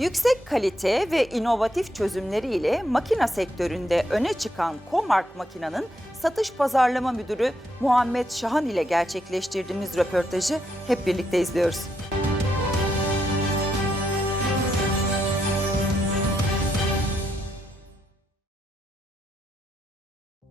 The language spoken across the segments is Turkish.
Yüksek kalite ve inovatif çözümleriyle makina sektöründe öne çıkan Comark Makina'nın satış pazarlama müdürü Muhammed Şahan ile gerçekleştirdiğimiz röportajı hep birlikte izliyoruz.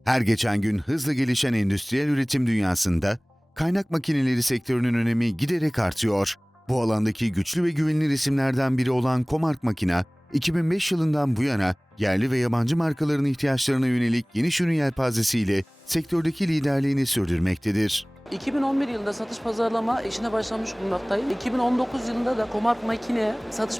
Her geçen gün hızla gelişen endüstriyel üretim dünyasında kaynak makineleri sektörünün önemi giderek artıyor. Bu alandaki güçlü ve güvenilir isimlerden biri olan Comark Makina, 2005 yılından bu yana yerli ve yabancı markaların ihtiyaçlarına yönelik geniş ürün yelpazesiyle sektördeki liderliğini sürdürmektedir. 2011 yılında satış pazarlama işine başlamış bulunmaktayım. 2019 yılında da Komark Makine satış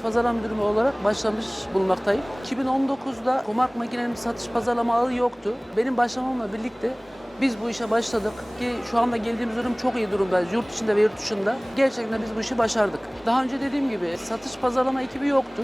pazarlama müdürü olarak başlamış bulunmaktayım. 2019'da Komark Makine'nin satış pazarlama ağı yoktu. Benim başlamamla birlikte biz bu işe başladık ki şu anda geldiğimiz durum çok iyi durumdayız. Yurt içinde ve yurt dışında. Gerçekten biz bu işi başardık. Daha önce dediğim gibi satış pazarlama ekibi yoktu.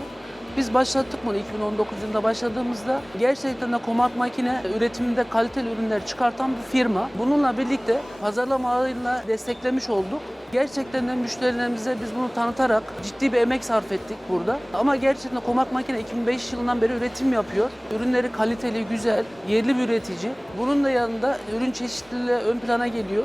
Biz başlattık bunu 2019 yılında başladığımızda gerçekten de Komart Makine üretiminde kaliteli ürünler çıkartan bir firma. Bununla birlikte pazarlama ağıyla desteklemiş olduk. Gerçekten de müşterilerimize biz bunu tanıtarak ciddi bir emek sarf ettik burada. Ama gerçekten Komak Makine 2005 yılından beri üretim yapıyor. Ürünleri kaliteli, güzel, yerli bir üretici. Bunun da yanında ürün çeşitliliği ön plana geliyor.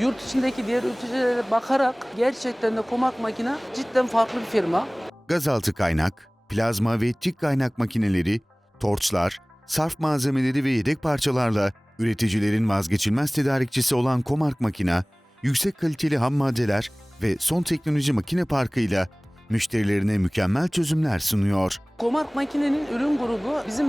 Yurt içindeki diğer üreticilere bakarak gerçekten de Komak Makine cidden farklı bir firma. Gazaltı kaynak, plazma ve tik kaynak makineleri, torçlar, sarf malzemeleri ve yedek parçalarla üreticilerin vazgeçilmez tedarikçisi olan Comark Makina, yüksek kaliteli ham maddeler ve son teknoloji makine parkıyla müşterilerine mükemmel çözümler sunuyor. Komark Makine'nin ürün grubu bizim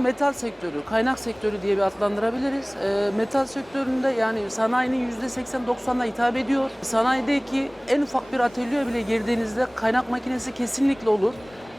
metal sektörü, kaynak sektörü diye bir adlandırabiliriz. Ee, metal sektöründe yani sanayinin %80-90'la hitap ediyor. Sanayideki en ufak bir atölyeye bile girdiğinizde kaynak makinesi kesinlikle olur.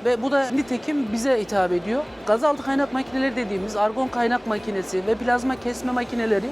Ve bu da nitekim bize hitap ediyor. Gazaltı kaynak makineleri dediğimiz argon kaynak makinesi ve plazma kesme makineleri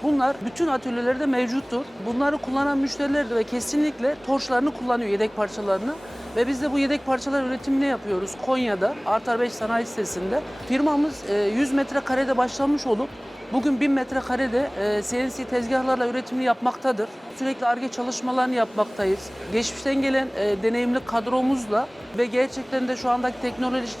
Bunlar bütün atölyelerde mevcuttur. Bunları kullanan müşteriler de kesinlikle torçlarını kullanıyor, yedek parçalarını. Ve biz de bu yedek parçalar üretimini yapıyoruz Konya'da, Artar 5 Sanayi Sitesi'nde. Firmamız e, 100 metrekarede başlamış olup bugün 1000 metrekarede e, CNC tezgahlarla üretimini yapmaktadır. Sürekli ARGE çalışmalarını yapmaktayız. Geçmişten gelen e, deneyimli kadromuzla ve gerçekten de şu andaki teknolojik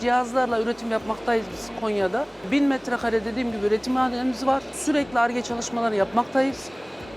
cihazlarla üretim yapmaktayız biz Konya'da. 1000 metrekare dediğim gibi üretim halimiz var. Sürekli ARGE çalışmaları yapmaktayız.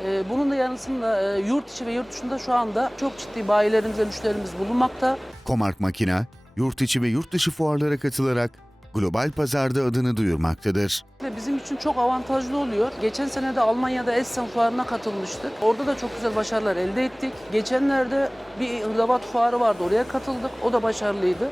Ee, Bunun da yanısında e, yurt içi ve yurt dışında şu anda çok ciddi bayilerimiz ve müşterimiz bulunmakta. Comark Makina, yurt içi ve yurt dışı fuarlara katılarak global pazarda adını duyurmaktadır. Bizim için çok avantajlı oluyor. Geçen sene de Almanya'da Essen fuarına katılmıştık. Orada da çok güzel başarılar elde ettik. Geçenlerde bir hırdavat fuarı vardı. Oraya katıldık. O da başarılıydı.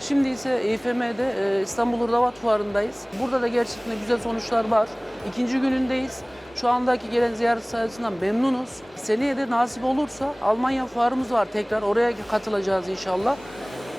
Şimdi ise İFM'de e, İstanbul Hırdavat Fuarı'ndayız. Burada da gerçekten güzel sonuçlar var. İkinci günündeyiz. Şu andaki gelen ziyaret sayısından memnunuz. Seneye de nasip olursa Almanya fuarımız var tekrar. Oraya katılacağız inşallah.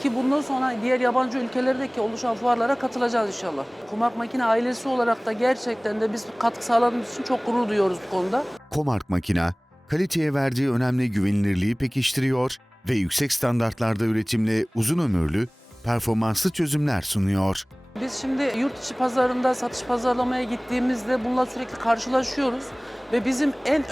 Ki bundan sonra diğer yabancı ülkelerdeki oluşan fuarlara katılacağız inşallah. Kumak Makine ailesi olarak da gerçekten de biz katkı sağladığımız için çok gurur duyuyoruz bu konuda. Comark Makina, kaliteye verdiği önemli güvenilirliği pekiştiriyor ve yüksek standartlarda üretimle uzun ömürlü, performanslı çözümler sunuyor. Biz şimdi yurt içi pazarında satış pazarlamaya gittiğimizde bununla sürekli karşılaşıyoruz. Ve bizim en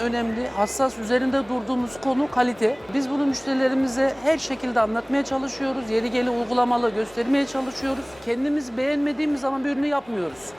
önemli, hassas üzerinde durduğumuz konu kalite. Biz bunu müşterilerimize her şekilde anlatmaya çalışıyoruz. Yeri geli uygulamalı göstermeye çalışıyoruz. Kendimiz beğenmediğimiz zaman bir ürünü yapmıyoruz.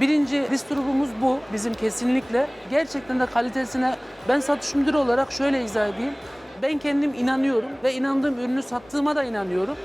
Birinci disturubumuz bu bizim kesinlikle. Gerçekten de kalitesine ben satış müdürü olarak şöyle izah edeyim. Ben kendim inanıyorum ve inandığım ürünü sattığıma da inanıyorum.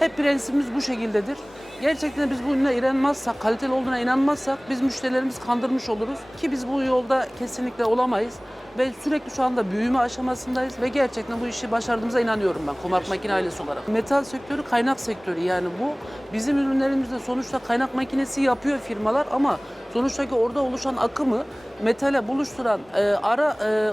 Hep prensibimiz bu şekildedir. Gerçekten biz bu ürüne inanmazsak, kaliteli olduğuna inanmazsak biz müşterilerimizi kandırmış oluruz. Ki biz bu yolda kesinlikle olamayız. Ve sürekli şu anda büyüme aşamasındayız ve gerçekten bu işi başardığımıza inanıyorum ben Komark Makine ailesi olarak. Metal sektörü kaynak sektörü yani bu bizim ürünlerimizde sonuçta kaynak makinesi yapıyor firmalar ama sonuçtaki orada oluşan akımı metale buluşturan e, ara e,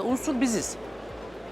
unsur biziz.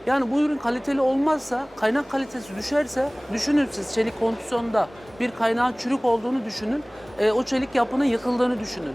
Yani bu ürün kaliteli olmazsa, kaynak kalitesi düşerse, düşünün siz çelik kondisyonda bir kaynağın çürük olduğunu düşünün, e, o çelik yapının yıkıldığını düşünün.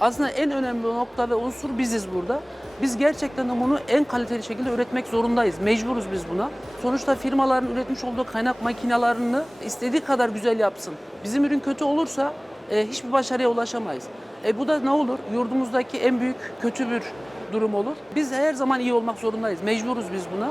Aslında en önemli nokta ve unsur biziz burada. Biz gerçekten de bunu en kaliteli şekilde üretmek zorundayız. Mecburuz biz buna. Sonuçta firmaların üretmiş olduğu kaynak makinalarını istediği kadar güzel yapsın. Bizim ürün kötü olursa e, hiçbir başarıya ulaşamayız. E, bu da ne olur? Yurdumuzdaki en büyük kötü bir durum olur. Biz her zaman iyi olmak zorundayız. Mecburuz biz buna.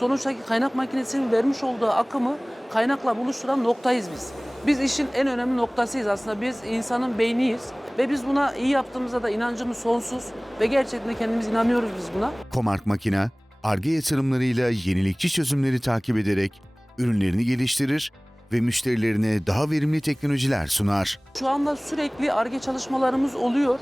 Sonuçtaki kaynak makinesinin vermiş olduğu akımı kaynakla buluşturan noktayız biz. Biz işin en önemli noktasıyız aslında. Biz insanın beyniyiz ve biz buna iyi yaptığımızda da inancımız sonsuz ve gerçekten kendimiz inanıyoruz biz buna. Comark Makina, ARGE yatırımlarıyla yenilikçi çözümleri takip ederek ürünlerini geliştirir ve müşterilerine daha verimli teknolojiler sunar. Şu anda sürekli ARGE çalışmalarımız oluyor.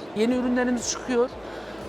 Yeni ürünlerimiz çıkıyor.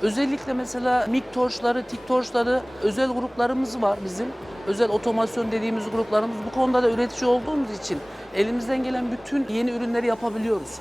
Özellikle mesela MIG torçları, TIK torçları özel gruplarımız var bizim. Özel otomasyon dediğimiz gruplarımız. Bu konuda da üretici olduğumuz için elimizden gelen bütün yeni ürünleri yapabiliyoruz.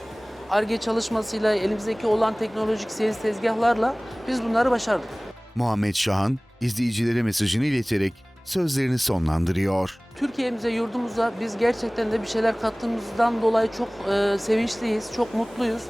ARGE çalışmasıyla, elimizdeki olan teknolojik sales tezgahlarla biz bunları başardık. Muhammed Şahan, izleyicilere mesajını ileterek sözlerini sonlandırıyor. Türkiye'mize, yurdumuza biz gerçekten de bir şeyler kattığımızdan dolayı çok e, sevinçliyiz, çok mutluyuz.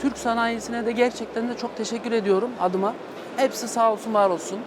Türk sanayisine de gerçekten de çok teşekkür ediyorum adıma. Hepsi sağ olsun, var olsun.